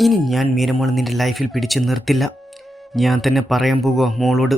ഇനി ഞാൻ മീരമോൾ നിന്റെ ലൈഫിൽ പിടിച്ചു നിർത്തില്ല. ഞാൻ തന്നെ പറയാൻ പോകുക മോളോട്?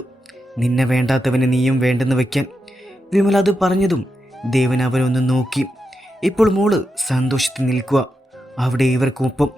നിന്നെ വേണ്ടാത്തവന് നീയും വേണ്ടെന്ന് വയ്ക്കാൻ. വിമല അത് പറഞ്ഞതും ദേവൻ അവരൊന്ന് നോക്കി. ഇപ്പോൾ മോൾ സന്തോഷത്തിൽ നിൽക്കുക. അവിടെ ഇവർക്കൊപ്പം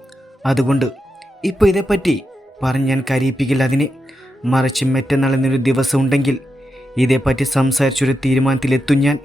അതുകൊണ്ട് ഇപ്പോൾ ഇതേപ്പറ്റി പറഞ്ഞ് ഞാൻ കരയിപ്പിക്കില്ല അതിനെ. മറിച്ച് മറ്റന്നാൾ ദിവസം ഉണ്ടെങ്കിൽ ഇതേപ്പറ്റി സംസാരിച്ചൊരു തീരുമാനത്തിലെത്തും ഞാൻ.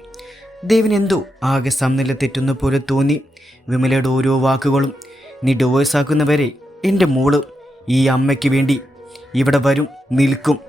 ദേവൻ എന്തോ ആകെ സമനില തെറ്റുന്ന പോലെ തോന്നി. വിമലയുടെ ഓരോ വാക്കുകളും നീ ഡിവോഴ്സ് ആക്കുന്നവരെ എന്റെ മോൾ ഈ അമ്മയ്ക്ക് വേണ്ടി ഇവിടെ വരും നിൽക്കും.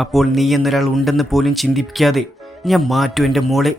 അപ്പോൾ നീ എന്നൊരാൾ ഉണ്ടെന്ന് പോലും ചിന്തിപ്പിക്കാതെ ഞാൻ മാറ്റും എന്റെ മോളെ.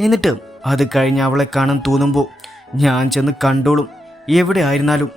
എന്നിട്ട് അത് കഴിഞ്ഞ് അവളെ കാണാൻ തോന്നുമ്പോൾ ഞാൻ ചെന്ന് കണ്ടോളും. എവിടെ ആയിരുന്നാലും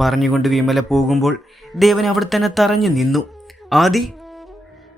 പറഞ്ഞുകൊണ്ട് വിമല പോകുമ്പോൾ ദേവൻ അവിടെ തന്നെ തറഞ്ഞു നിന്നു. ആദി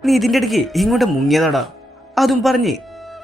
നീ ഇതിന്റെ ഇടയ്ക്ക് ഇങ്ങോട്ട് മുങ്ങിയതാടാ. അതും പറഞ്ഞ്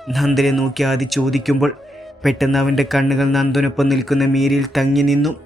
നന്ദനെ നോക്കി ആദി ചോദിക്കുമ്പോൾ പെട്ടെന്ന് അവന്റെ കണ്ണുകൾ നന്ദനൊപ്പം നിൽക്കുന്ന മീരിയിൽ തങ്ങി നിന്നു.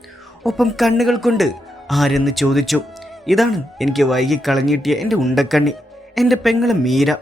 ഒപ്പം കണ്ണുകൾ കൊണ്ട് ആരെന്ന് ചോദിച്ചു. ഇതാണ് എനിക്ക് വൈകി കളഞ്ഞിട്ടിയ എന്റെ ഉണ്ടക്കണ്ണി. എന്റെ പെങ്ങളെ മീര.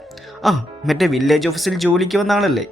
ആ മറ്റേ വില്ലേജ് ഓഫീസിൽ ജോലിക്ക് വന്ന ആളല്ലേ?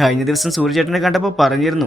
കഴിഞ്ഞ ദിവസം സൂര്യചേട്ടനെ കണ്ടപ്പോൾ പറഞ്ഞിരുന്നു.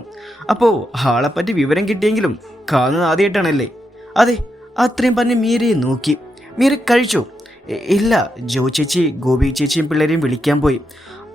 അപ്പോൾ ആളെപ്പറ്റി വിവരം കിട്ടിയെങ്കിലും കാണുന്നത് ആദ്യമായിട്ടാണല്ലേ? അതെ അത്രയും പറഞ്ഞ് മീരയെ നോക്കി. മീര കഴിച്ചോ? ഇല്ല ജോ ചേച്ചി ഗോപി ചേച്ചിയും പിള്ളേരെയും വിളിക്കാൻ പോയി.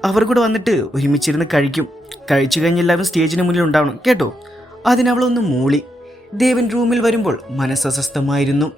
അവർ കൂടെ വന്നിട്ട് ഒരുമിച്ചിരുന്ന് കഴിക്കും. കഴിച്ചു കഴിഞ്ഞ് എല്ലാവരും സ്റ്റേജിന് മുന്നിൽ ഉണ്ടാവണം കേട്ടോ? അതിനവളൊന്ന് മൂളി. ദേവൻ റൂമിൽ വരുമ്പോൾ മനസ്സസ്വസ്ഥമായിരുന്നു.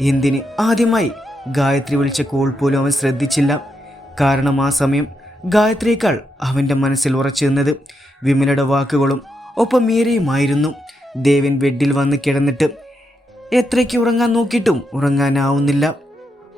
എന്തിന്? ആദ്യമായി ഗായത്രി വിളിച്ച കോൾ പോലും അവൻ ശ്രദ്ധിച്ചില്ല. കാരണം ആ സമയം ഗായത്രിയേക്കാൾ അവന്റെ മനസ്സിൽ ഉറച്ചു നിന്നത് വിമലയുടെ വാക്കുകളും ഒപ്പം മീരയുമായിരുന്നു. ദേവൻ ബെഡിൽ വന്ന് കിടന്നിട്ട് എത്രയ്ക്ക് ഉറങ്ങാൻ നോക്കിയിട്ടും ഉറങ്ങാനാവുന്നില്ല.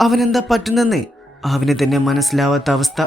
അവനെന്താ പറ്റുന്നെന്ന് അവന് തന്നെ മനസ്സിലാവാത്ത അവസ്ഥ.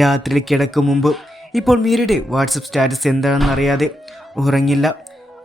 രാത്രി കിടക്കും മുമ്പ് ഇപ്പോൾ മീരയുടെ വാട്സപ്പ് സ്റ്റാറ്റസ് എന്താണെന്നറിയാതെ ഉറങ്ങില്ല.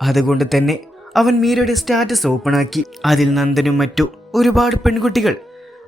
അതുകൊണ്ട് തന്നെ അവൻ മീരയുടെ സ്റ്റാറ്റസ് ഓപ്പൺ ആക്കി അതിൽ നന്ദനും മറ്റു ഒരുപാട് പെൺകുട്ടികൾ.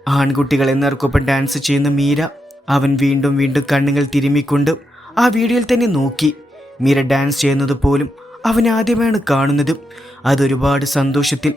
ആൺകുട്ടികൾ എന്നവർക്കൊപ്പം ഡാൻസ് ചെയ്യുന്ന മീര അവൻ വീണ്ടും വീണ്ടും കണ്ണുകൾ തിരുമ്മിക്കൊണ്ട് ആ വീഡിയോയിൽ തന്നെ നോക്കി. മീര ഡാൻസ് ചെയ്യുന്നത് പോലും അവൻ ആദ്യമാണ് കാണുന്നതും അതൊരുപാട് സന്തോഷത്തിൽ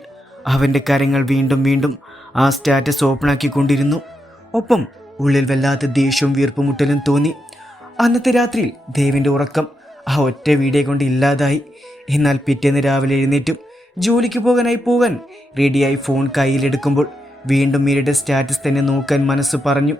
അവന്റെ കരങ്ങൾ വീണ്ടും വീണ്ടും ആ സ്റ്റാറ്റസ് ഓപ്പൺ ഓപ്പണാക്കിക്കൊണ്ടിരുന്നു. ഒപ്പം ഉള്ളിൽ വല്ലാത്ത ദേഷ്യവും വീർപ്പുമുട്ടലും തോന്നി. അന്നത്തെ രാത്രിയിൽ ദേവിന്റെ ഉറക്കം ആ ഒറ്റ വീഡിയോ കൊണ്ട് ഇല്ലാതായി. എന്നാൽ പിറ്റേന്ന് രാവിലെ എഴുന്നേറ്റും ജോലിക്ക് പോകാനായി പോകാൻ റെഡിയായി ഫോൺ കയ്യിലെടുക്കുമ്പോൾ വീണ്ടും മീരയുടെ സ്റ്റാറ്റസ് തന്നെ നോക്കാൻ മനസ്സ് പറഞ്ഞു.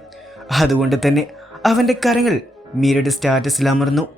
അതുകൊണ്ട് തന്നെ അവന്റെ കരങ്ങൾ മീരയുടെ സ്റ്റാറ്റസിൽ അമർന്നു.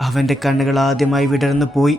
അവന്റെ കണ്ണുകൾ ആദ്യമായി വിടർന്നു പോയി.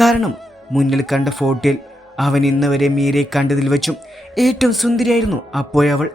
കാരണം മുന്നിൽ കണ്ട ഫോട്ടോയിൽ അവൻ ഇന്ന് വരെ മീരയെ കണ്ടതിൽ വെച്ചും ഏറ്റവും സുന്ദരിയായിരുന്നു അപ്പോഴവൾ.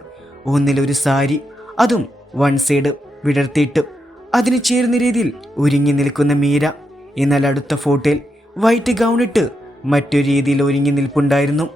ഒന്നിലൊരു സാരി അതും വൺ സൈഡ് വിടർത്തിയിട്ട് അതിന് ചേരുന്ന രീതിയിൽ ഒരുങ്ങി നിൽക്കുന്ന മീര. എന്നാൽ അടുത്ത ഫോട്ടോയിൽ വൈറ്റ് ഗൗണിട്ട് മറ്റൊരു രീതിയിൽ ഒരുങ്ങി നിൽപ്പുണ്ടായിരുന്നു.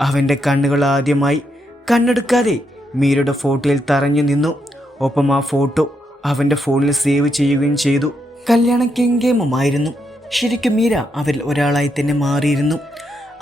അവന്റെ കണ്ണുകൾ ആദ്യമായി കണ്ണെടുക്കാതെ മീരയുടെ ഫോട്ടോയിൽ തറഞ്ഞു നിന്നു. ഒപ്പം ആ ഫോട്ടോ അവന്റെ ഫോണിൽ സേവ് ചെയ്യുകയും ചെയ്തു. കല്യാണം കിങ്കേമമായിരുന്നു ശരിക്കും മീര അവരിൽ ഒരാളായി തന്നെ മാറിയിരുന്നു.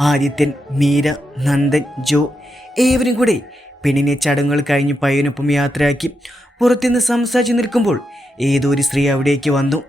ആദിത്യൻ മീര നന്ദൻ ജോ ഏവരും കൂടെ പെണ്ണിനെ ചടങ്ങുകൾ കഴിഞ്ഞ് പയ്യനൊപ്പം യാത്രയാക്കി. പുറത്തുനിന്ന് സംസാരിച്ച് നിൽക്കുമ്പോൾ ഏതോ ഒരു സ്ത്രീ അവിടേക്ക് വന്നു.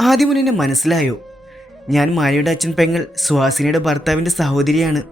ആദ്യം എന്നെ മനസ്സിലായോ? ഞാൻ മായയുടെ അച്ഛൻ പെങ്ങൾ സുഹാസിനിയുടെ ഭർത്താവിന്റെ സഹോദരിയാണ്.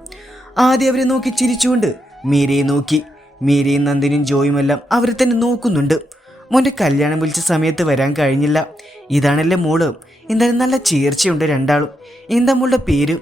ആദ്യം അവരെ നോക്കി ചിരിച്ചുകൊണ്ട് മീരയെ നോക്കി. മീരയും നന്ദിനും ജോയുമെല്ലാം അവരെ തന്നെ നോക്കുന്നുണ്ട്. മോന്റെ കല്യാണം വിളിച്ച സമയത്ത് വരാൻ കഴിഞ്ഞില്ല. ഇതാണല്ലേ മോൾ. എന്തായാലും നല്ല ചേർച്ചയുണ്ട് രണ്ടാളും. എന്താ മോളുടെ പേര്?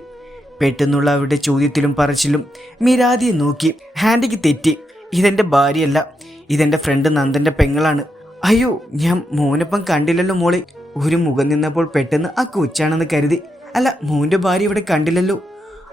പെട്ടെന്നുള്ള അവരുടെ ചോദ്യത്തിലും പറച്ചിലും മീരാദിയെ നോക്കി. ഹാൻഡിക്ക് തെറ്റി. ഇതെന്റെ ഭാര്യയല്ല ഇതെന്റെ ഫ്രണ്ട് നന്ദന്റെ പെങ്ങളാണ്. അയ്യോ ഞാൻ മോനൊപ്പം കണ്ടില്ലല്ലോ മോളെ. ഒരു മുഖം നിന്നപ്പോൾ പെട്ടെന്ന് ആ കൊച്ചാണെന്ന് കരുതി. അല്ല മോന്റെ ഭാര്യ ഇവിടെ കണ്ടില്ലല്ലോ.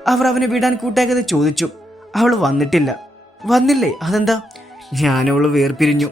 അവർ അവനെ വിടാൻ കൂട്ടാക്കാതെ ചോദിച്ചു. അവൾ വന്നിട്ടില്ല. വന്നില്ലേ? അതെന്താ? ഞാനവൾ വേർപിരിഞ്ഞു.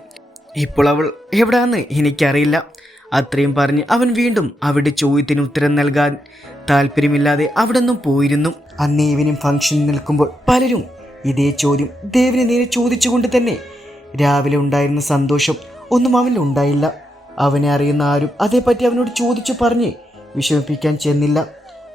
ഇപ്പോൾ അവൾ എവിടാന്ന് എനിക്കറിയില്ല. അത്രയും പറഞ്ഞ് അവൻ വീണ്ടും അവിടെ ചോദ്യത്തിന് ഉത്തരം നൽകാൻ താല്പര്യമില്ലാതെ അവിടെ നിന്നും പോയിരുന്നു. അന്ന് ഈവനിങ് ഫംഗ്ഷനിൽ നിൽക്കുമ്പോൾ പലരും ഇതേ ചോദ്യം ദേവിനെ നേരെ ചോദിച്ചുകൊണ്ട് തന്നെ. രാവിലെ ഉണ്ടായിരുന്ന സന്തോഷം ഒന്നും അവനിൽ ഉണ്ടായില്ല. അവനെ അറിയുന്ന ആരും അതേപ്പറ്റി അവനോട് ചോദിച്ചു പറഞ്ഞ് വിഷമിപ്പിക്കാൻ ചെന്നില്ല.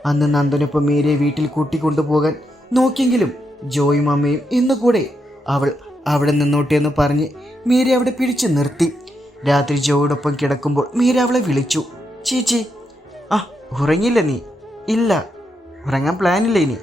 അന്ന് നന്ദനൊപ്പം മേരിയെ വീട്ടിൽ കൂട്ടിക്കൊണ്ടുപോകാൻ നോക്കിയെങ്കിലും ജോയും അമ്മയും ഇന്ന് കൂടെ അവൾ അവിടെ നിന്നോട്ടെ എന്ന് പറഞ്ഞ് മീര അവിടെ പിടിച്ചു നിർത്തി. രാത്രി ജോയോടൊപ്പം കിടക്കുമ്പോൾ മീര അവളെ വിളിച്ചു. ചീച്ചി ആ ഉറങ്ങിയില്ല നീ? ഇല്ല ഉറങ്ങാൻ പ്ലാനില്ല ഇനി?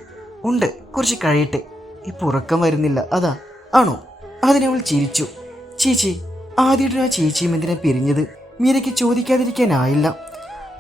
ഉണ്ട് കുറച്ച് കഴിയട്ടെ. ഇപ്പൊ ഉറക്കം വരുന്നില്ല. അതാ ആണോ? അവൾ ചിരിച്ചു. ചേച്ചി ആദ്യമായിട്ട് ആ ചേച്ചിയും എന്തിനാ പിരിഞ്ഞത്? മീരയ്ക്ക് ചോദിക്കാതിരിക്കാനായില്ല.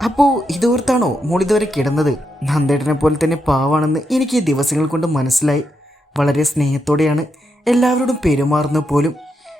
അപ്പോൾ ഇതോർത്താണോ മോളിതുവരെ കിടന്നത്? നന്ദേട്ടനെ പോലെ തന്നെ പാവാണെന്ന് എനിക്ക് ഈ ദിവസങ്ങൾ കൊണ്ട് മനസ്സിലായി. വളരെ സ്നേഹത്തോടെയാണ് എല്ലാവരോടും പെരുമാറുന്ന പോലും.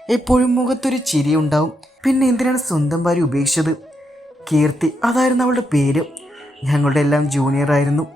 എപ്പോഴും മുഖത്തൊരു ചിരി ഉണ്ടാവും പിന്നെ എന്തിനാണ് സ്വന്തം ഭാര്യ ഉപേക്ഷിച്ചത്? കീർത്തി അതായിരുന്നു അവളുടെ പേര്. ഞങ്ങളുടെ എല്ലാം ജൂനിയർ ആയിരുന്നു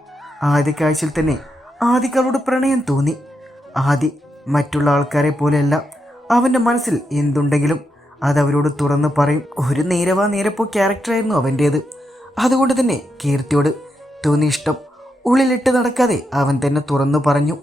ആദ്യ കാഴ്ചയിൽ തന്നെ ആദ്യക്കാളോട് പ്രണയം തോന്നി. ആദി മറ്റുള്ള ആൾക്കാരെ പോലെയല്ല. അവന്റെ മനസ്സിൽ എന്തുണ്ടെങ്കിലും അതവരോട് തുറന്ന് പറയും. ഒരു നേരവാ നേരപ്പോ ക്യാരക്ടറായിരുന്നു അവന്റേത് അതുകൊണ്ട് തന്നെ കീർത്തിയോട് തോന്നി ഇഷ്ടം. ഉള്ളിലിട്ട് നടക്കാതെ അവൻ തന്നെ തുറന്നു പറഞ്ഞു.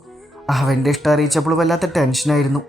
അവന്റെ ഇഷ്ടം അറിയിച്ചപ്പോൾ വല്ലാത്ത ടെൻഷനായിരുന്നു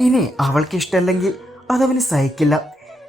ഇനി അവൾക്ക് ഇഷ്ടമല്ലെങ്കിൽ അതവന് സഹിക്കില്ല.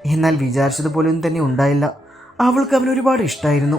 എന്നാൽ വിചാരിച്ചതുപോലെയൊന്നും തന്നെ ഉണ്ടായില്ല. അവൾക്ക് അവൻ ഒരുപാട് ഇഷ്ടമായിരുന്നു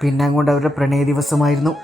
പിന്നെ അങ്ങോട്ട് അവരുടെ പ്രണയ ദിവസമായിരുന്നു.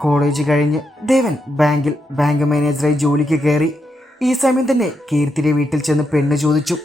കോളേജ് കഴിഞ്ഞ് ദേവൻ ബാങ്കിൽ ബാങ്ക് മാനേജറായി ജോലിക്ക് കയറി ഈ സമയം തന്നെ കീർത്തിയുടെ വീട്ടിൽ ചെന്ന് പെണ്ണ് ചോദിച്ചു.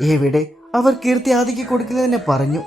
എവിടെ? അവർ കീർത്തി ആദിക്ക് കൊടുക്കുന്നതിനെ പറഞ്ഞു.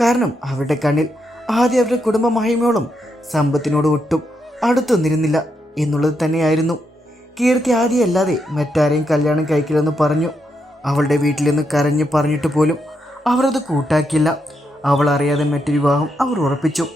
കാരണം അവരുടെ കണ്ണിൽ ആദ്യം അവരുടെ കുടുംബ മഹിമയോളം സമ്പത്തിനോട് ഒട്ടും അടുത്തൊന്നിരുന്നില്ല എന്നുള്ളത് തന്നെയായിരുന്നു. കീർത്തി ആദ്യം അല്ലാതെ മറ്റാരെയും കല്യാണം കഴിക്കില്ലെന്ന് പറഞ്ഞു. അവളുടെ വീട്ടിൽ നിന്ന് കരഞ്ഞു പറഞ്ഞിട്ട് പോലും അവരത് അത് കൂട്ടാക്കില്ല അവൾ അറിയാതെ മറ്റൊരു വിവാഹം അവർ ഉറപ്പിച്ചു.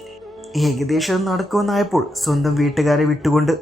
ഏകദേശം നടക്കുമെന്നായപ്പോൾ സ്വന്തം വീട്ടുകാരെ വിട്ടുകൊണ്ട്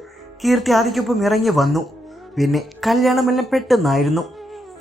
കീർത്തി ആദിക്കൊപ്പം ഇറങ്ങി വന്നു. പിന്നെ കല്യാണമെല്ലാം പെട്ടെന്നായിരുന്നു.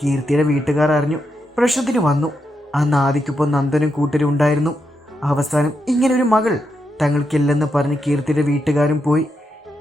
കീർത്തിയുടെ വീട്ടുകാർ അറിഞ്ഞു പ്രശ്നത്തിന് വന്നു. അന്ന് ആദിക്കൊപ്പം നന്ദനും കൂട്ടരും ഉണ്ടായിരുന്നു. അവസാനം ഇങ്ങനെ ഒരു മകൾ തങ്ങൾക്കില്ലെന്ന് പറഞ്ഞ് കീർത്തിയുടെ വീട്ടുകാരും പോയി.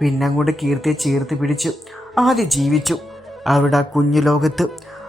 പിന്നെ അങ്ങോട്ട് കീർത്തിയെ ചേർത്ത് പിടിച്ചു ആദ്യം ജീവിച്ചു. അവരുടെ ആ കുഞ്ഞു ലോകത്ത്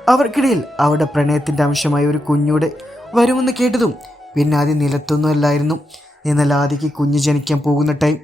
അവർക്കിടയിൽ അവരുടെ പ്രണയത്തിന്റെ അംശമായ ഒരു കുഞ്ഞൂടെ വരുമെന്ന് കേട്ടതും പിന്നെ ആദ്യം നിലത്തൊന്നുമല്ലായിരുന്നു എന്നാൽ ആദ്യക്ക് കുഞ്ഞ് ജനിക്കാൻ പോകുന്ന ടൈം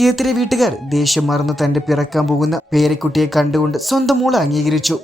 കീർത്തിയുടെ വീട്ടുകാർ ദേഷ്യം മറന്ന് തന്റെ പിറക്കാൻ പോകുന്ന പേരക്കുട്ടിയെ കണ്ടുകൊണ്ട് സ്വന്തം മോളെ അംഗീകരിച്ചു.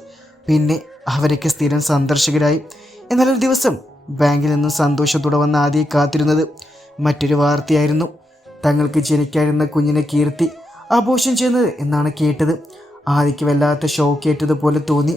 പിന്നെ അവരൊക്കെ സ്ഥിരം സന്ദർശകരായി. എന്നാൽ ഒരു ദിവസം ബാങ്കിൽ നിന്നും സന്തോഷത്തോടെ വന്ന ആദ്യം കാത്തിരുന്നത് മറ്റൊരു വാർത്തയായിരുന്നു. തങ്ങൾക്ക് ജനിക്കാതിരുന്ന കുഞ്ഞിനെ കീർത്തി ആഘോഷം ചെയ്യുന്നത് എന്നാണ് കേട്ടത്. ആദിക്ക് വല്ലാത്ത ഷോക്കേറ്റതുപോലെ തോന്നി.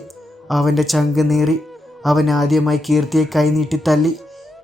അവന്റെ ചങ്ക് നേറി. അവൻ ആദ്യമായി കീർത്തിയെ കൈനീട്ടി തല്ലി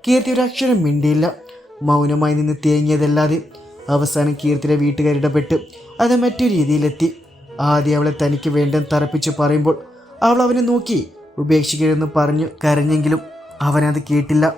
കീർത്തി ഒരു അക്ഷരം മിണ്ടിയില്ല. മൗനമായി നിന്ന് തേങ്ങിയതല്ലാതെ അവസാനം കീർത്തിയുടെ വീട്ടുകാരിടപെട്ട് അത് മറ്റു രീതിയിലെത്തി. ആദ്യം അവളെ തനിക്ക് വേണ്ടെന്ന് തറപ്പിച്ച് പറയുമ്പോൾ അവൾ അവനെ നോക്കി ഉപേക്ഷിക്കരുതെന്ന് പറഞ്ഞു കരഞ്ഞെങ്കിലും അവനത് കേട്ടില്ല.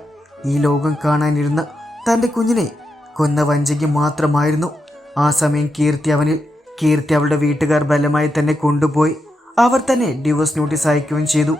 ഈ ലോകം കാണാനിരുന്ന തന്റെ കുഞ്ഞിനെ കൊന്ന വഞ്ചകി മാത്രമായിരുന്നു. ആ സമയം കീർത്തി അവനിൽ കീർത്തി അവളുടെ വീട്ടുകാർ ബലമായി തന്നെ കൊണ്ടുപോയി. അവർ തന്നെ ഡിവോഴ്സ് നോട്ടീസ് അയക്കുകയും ചെയ്തു.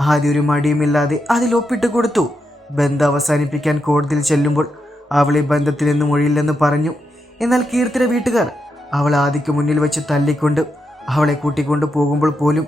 ആദ്യം ഒരു മടിയുമില്ലാതെ അതിൽ ഒപ്പിട്ട് കൊടുത്തു ബന്ധം അവസാനിപ്പിക്കാൻ കോടതിയിൽ ചെല്ലുമ്പോൾ അവളെ ബന്ധത്തിൽ നിന്നും ഒഴിയില്ലെന്ന് പറഞ്ഞു. എന്നാൽ കീർത്തിയുടെ വീട്ടുകാർ അവൾ ആദിക്ക് മുന്നിൽ വെച്ച് തല്ലിക്കൊണ്ട് അവളെ കൂട്ടിക്കൊണ്ട് പോകുമ്പോൾ പോലും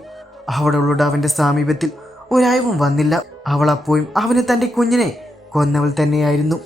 അവളോട് അവന്റെ സാമീപ്യത്തിൽ ഒരായവും വന്നില്ല. അവൾ അപ്പോഴും അവന് തന്റെ കുഞ്ഞിനെ കൊന്നവൾ തന്നെയായിരുന്നു.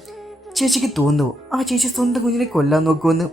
ചേച്ചിക്ക് തോന്നുവോ ആ ചേച്ചി സ്വന്തം കുഞ്ഞിനെ കൊല്ലാൻ നോക്കുമെന്ന്.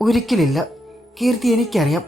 ഒരിക്കലില്ല. കീർത്തി എനിക്കറിയാം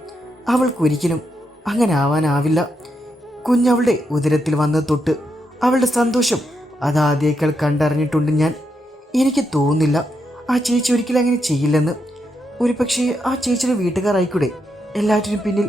അവൾക്കൊരിക്കലും അങ്ങനെ ആവാനാവില്ല. കുഞ്ഞവളുടെ ഉദരത്തിൽ വന്ന് തൊട്ട് അവളുടെ സന്തോഷം അതാദ്യേക്കാൾ കണ്ടറിഞ്ഞിട്ടുണ്ട് ഞാൻ. എനിക്ക് തോന്നുന്നില്ല ആ ചേച്ചി ഒരിക്കലും അങ്ങനെ ചെയ്യില്ലെന്ന്. ഒരു പക്ഷേ ആ ചേച്ചിയുടെ വീട്ടുകാരായിക്കൂടെ എല്ലാറ്റിനും പിന്നിൽ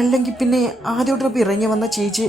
അല്ലെങ്കിൽ പിന്നെ ആദ്യമായിട്ടൊപ്പം ഇറങ്ങി വന്ന ചേച്ചി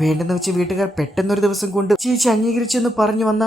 വേണ്ടെന്ന് വെച്ച് വീട്ടുകാർ പെട്ടെന്നൊരു ദിവസം കൊണ്ട് ചേച്ചി അംഗീകരിച്ചെന്ന് പറഞ്ഞു വന്ന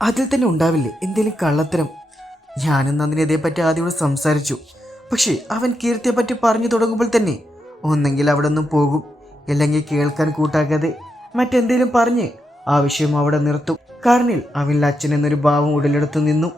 അതിൽ തന്നെ ഉണ്ടാവില്ലേ എന്തെങ്കിലും കള്ളത്തരം. ഞാനും നന്ദിനി ഇതേപ്പറ്റി ആദ്യമോട് സംസാരിച്ചു. പക്ഷേ അവൻ കീർത്തിയെ പറ്റി പറഞ്ഞു തുടങ്ങുമ്പോൾ തന്നെ ഒന്നെങ്കിൽ അവിടെ നിന്നും പോകും അല്ലെങ്കിൽ കേൾക്കാൻ കൂട്ടാക്കാതെ മറ്റെന്തെങ്കിലും പറഞ്ഞ് ആ വിഷയം അവിടെ നിർത്തും. കാരണിൽ അവനിൽ അച്ഛൻ എന്നൊരു ഭാവം ഉടലെടുത്തു നിന്നു.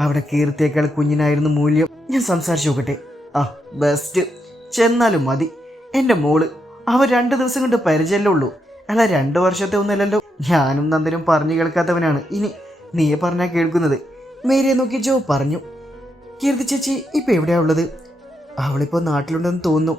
അവിടെ കീർത്തിയേക്കാൾ കുഞ്ഞിനായിരുന്നു മൂല്യം. ഞാൻ സംസാരിച്ചു നോക്കട്ടെ. ആ ബെസ്റ്റ് ചെന്നാലും മതി. എന്റെ മോൾ അവർ രണ്ട് ദിവസം കൊണ്ട് പരിചയമല്ലേ ഉള്ളൂ. അല്ല രണ്ട് വർഷത്തെ ഒന്നല്ലല്ലോ ഞാനും നന്ദനും പറഞ്ഞു കേൾക്കാത്തവനാണ്. ഇനി നീയെ പറഞ്ഞാൽ കേൾക്കുന്നത്. മേരിയെ നോക്കി ജോ പറഞ്ഞു. കീർത്തി ചേച്ചി ഇപ്പൊ എവിടെയാ ഉള്ളത്? അവളിപ്പോ നാട്ടിലുണ്ടെന്ന് തോന്നുന്നു.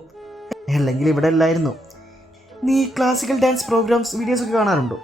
അല്ലെങ്കിൽ ഇവിടെ അല്ലായിരുന്നു. നീ ക്ലാസിക്കൽ ഡാൻസ് പ്രോഗ്രാംസ് വീഡിയോസ് ഒക്കെ കാണാറുണ്ടോ?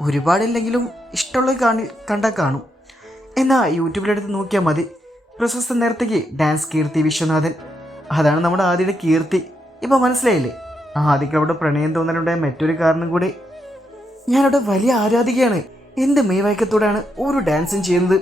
ഒരുപാടില്ലെങ്കിലും ഇഷ്ടമുള്ളത് കാണി കണ്ടാൽ കാണും. എന്നാൽ യൂട്യൂബിലെടുത്ത് നോക്കിയാൽ മതി. പ്രശസ്ത നേരത്തേക്ക് ഡാൻസ് കീർത്തി വിശ്വനാഥൻ. അതാണ് നമ്മുടെ ആദ്യയുടെ കീർത്തി. ഇപ്പൊ മനസ്സിലായില്ലേ? ആദ്യക്ക് അവിടെ പ്രണയം തോന്നലുണ്ടായ മറ്റൊരു കാരണം കൂടി. ഞാനവിടെ വലിയ ആരാധികയാണ്. എന്ത് മെയ്വഴക്കത്തോടാണ് ഓരോ ഡാൻസും ചെയ്യുന്നത്?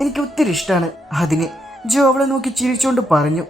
എനിക്ക് ഒത്തിരി ഇഷ്ടമാണ് അതിന് ജോ അവളെ നോക്കി ചിരിച്ചുകൊണ്ട് പറഞ്ഞു.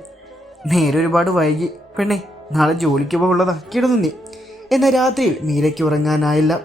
നേരെ ഒരുപാട് വൈകി. പെണ്ണേ നാളെ ജോലിക്ക് പോകുള്ളതാ കിടന്നു നീ എന്നാൽ രാത്രിയിൽ മീരയ്ക്ക് ഉറങ്ങാനായില്ല.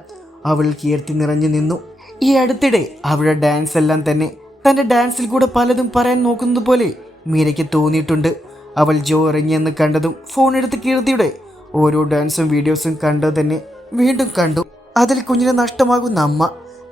അവൾ കീർത്തി നിറഞ്ഞു നിന്നു. ഈ അടുത്തിടെ അവളുടെ ഡാൻസ് എല്ലാം തന്നെ തന്റെ ഡാൻസിൽ കൂടെ പലതും പറയാൻ നോക്കുന്നത് പോലെ മീരയ്ക്ക് തോന്നിയിട്ടുണ്ട്. അവൾ ജോ ഇറങ്ങിയെന്ന് കണ്ടതും ഫോൺ എടുത്ത് കീർത്തിയുടെ ഓരോ ഡാൻസും വീഡിയോസും കണ്ടത് തന്നെ വീണ്ടും കണ്ടു. അതിൽ കുഞ്ഞിനെ നഷ്ടമാകുന്ന അമ്മ.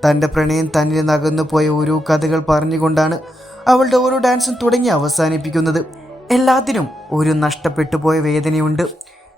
തന്റെ പ്രണയം തന്നിൽ നകന്നു പോയ ഓരോ കഥകൾ പറഞ്ഞുകൊണ്ടാണ് അവളുടെ ഓരോ ഡാൻസും തുടങ്ങി അവസാനിപ്പിക്കുന്നത്. എല്ലാത്തിനും ഒരു നഷ്ടപ്പെട്ടു പോയ വേദനയുണ്ട്.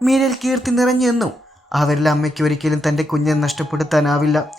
മീരയിൽ കീർത്തി നിറഞ്ഞു നിന്നു. അവരിൽ അമ്മയ്ക്ക് ഒരിക്കലും തന്റെ കുഞ്ഞെ നഷ്ടപ്പെടുത്താനാവില്ല.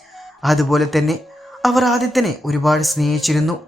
അതുപോലെ തന്നെ അവർ ആദ്യത്തിനെ ഒരുപാട് സ്നേഹിച്ചിരുന്നു.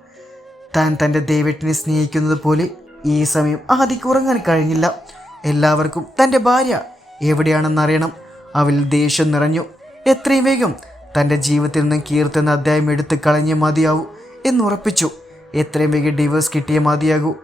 താൻ തന്റെ ദൈവത്തിനെ സ്നേഹിക്കുന്നത് പോലെ ഈ സമയം ആദ്യക്ക് ഉറങ്ങാൻ കഴിഞ്ഞില്ല. എല്ലാവർക്കും തന്റെ ഭാര്യ എവിടെയാണെന്നറിയണം. അവൽ ദേഷ്യം നിറഞ്ഞു. എത്രയും വേഗം തന്റെ ജീവിതത്തിൽ നിന്നും കീർത്തുന്ന അധ്യായം എടുത്ത് കളഞ്ഞേ മതിയാവൂ എന്നുറപ്പിച്ചു എത്രയും വേഗം ഡിവോഴ്സ് കിട്ടിയ മതിയാകൂ.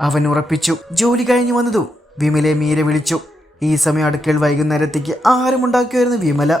അവൻ ഉറപ്പിച്ചു. ജോലി കഴിഞ്ഞു വന്നതും വിമലെ മീര വിളിച്ചു. ഈ സമയം അടുക്കളയിൽ വൈകുന്നേരത്തേക്ക് ആഹാരം ഉണ്ടാക്കുമായിരുന്നു വിമല.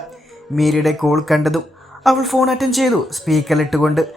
മീരയുടെ കോൾ കണ്ടതും അവൾ ഫോൺ അറ്റൻഡ് ചെയ്തു. സ്പീക്കറിലിട്ടുകൊണ്ട്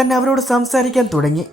തന്നെ അവരോട് സംസാരിക്കാൻ തുടങ്ങി.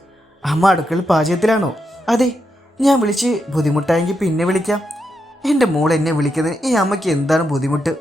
അമ്മ അടുക്കൽ പാചകത്തിലാണോ? അതെ ഞാൻ വിളിച്ച് ബുദ്ധിമുട്ടായെങ്കിൽ പിന്നെ വിളിക്കാം. എന്റെ മോൾ എന്നെ വിളിക്കുന്നത് ഈ അമ്മയ്ക്ക് എന്താണ് ബുദ്ധിമുട്ട്?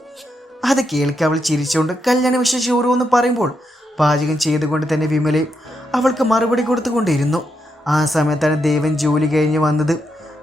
അത് കേൾക്കെ അവൾ ചിരിച്ചുകൊണ്ട് കല്യാണ വിശേഷം ഓരോന്ന് പറയുമ്പോൾ പാചകം ചെയ്തുകൊണ്ട് തന്നെ വിമലയും അവൾക്ക് മറുപടി കൊടുത്തുകൊണ്ടിരുന്നു. ആ സമയത്താണ് ദേവൻ ജോലി കഴിഞ്ഞ് വന്നത്.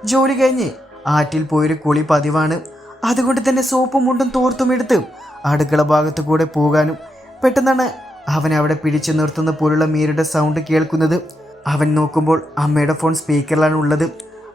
ജോലി കഴിഞ്ഞ് ആറ്റിൽ പോയൊരു കുളി പതിവാണ്. അതുകൊണ്ട് തന്നെ സോപ്പും മുണ്ടും തോർത്തും എടുത്ത് അടുക്കള ഭാഗത്ത് കൂടെ പോകാനും പെട്ടെന്നാണ് അവൻ അവിടെ പിടിച്ചു നിർത്തുന്ന പോലുള്ള മീരയുടെ സൗണ്ട് കേൾക്കുന്നത്. അവൻ നോക്കുമ്പോൾ അമ്മയുടെ ഫോൺ സ്പീക്കറിലാണ് ഉള്ളത്.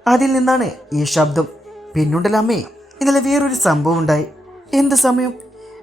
അതിൽ നിന്നാണ് ഈ ശബ്ദം. പിന്നുണ്ടല്ലോ അമ്മേ ഇന്നലെ വേറൊരു സംഭവം ഉണ്ടായി. എന്ത് സമയം?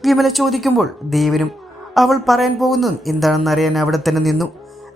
വിമല ചോദിക്കുമ്പോൾ ദേവനും അവൾ പറയാൻ പോകുന്നതും എന്താണെന്നറിയാൻ അവിടെ തന്നെ നിന്നു.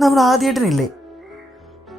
നമ്മൾ ആദ്യേട്ടനില്ലേ?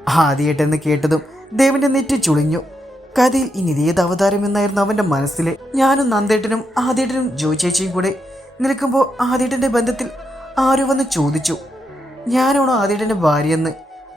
ആദ്യേട്ടെന്ന് കേട്ടതും ദേവന്റെ നെറ്റി ചുളിഞ്ഞു. കഥയിൽ ഇനി ഏത് അവതാരം എന്നായിരുന്നു അവന്റെ മനസ്സിലെ. ഞാനും നന്ദേട്ടനും ആദ്യേട്ടനും ജോയി ചേച്ചിയും കൂടെ നിൽക്കുമ്പോൾ ആദ്യേട്ടന്റെ ബന്ധത്തിൽ ആരോ വന്ന് ചോദിച്ചു. ഞാനാണോ ഭാര്യ ഭാര്യയെന്ന്?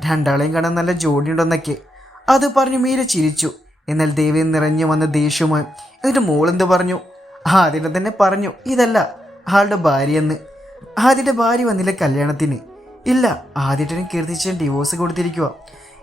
രണ്ടാളെയും കാണാൻ നല്ല ജോഡിയുണ്ടെന്നൊക്കെ. അത് പറഞ്ഞു മീര ചിരിച്ചു. എന്നാൽ ദേവി നിറഞ്ഞു വന്ന ദേഷ്യവുമായി എന്നിട്ട് മോളെന്ത് പറഞ്ഞു? ആദ്യം തന്നെ പറഞ്ഞു ഇതല്ല ആളുടെ ഭാര്യയെന്ന്. ആദ്യന്റെ ഭാര്യ വന്നില്ല കല്യാണത്തിന്. ഇല്ല ആദ്യത്തിനും കീർത്തിച്ചൻ ഡിവോഴ്സ് കൊടുത്തിരിക്കുക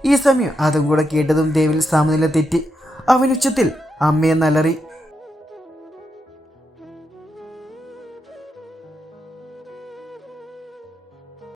ഈ സമയം അതും കൂടെ കേട്ടതും ദേവിൽ സമനില തെറ്റി അവൻ ഉച്ചത്തിൽ അമ്മയെ നലറി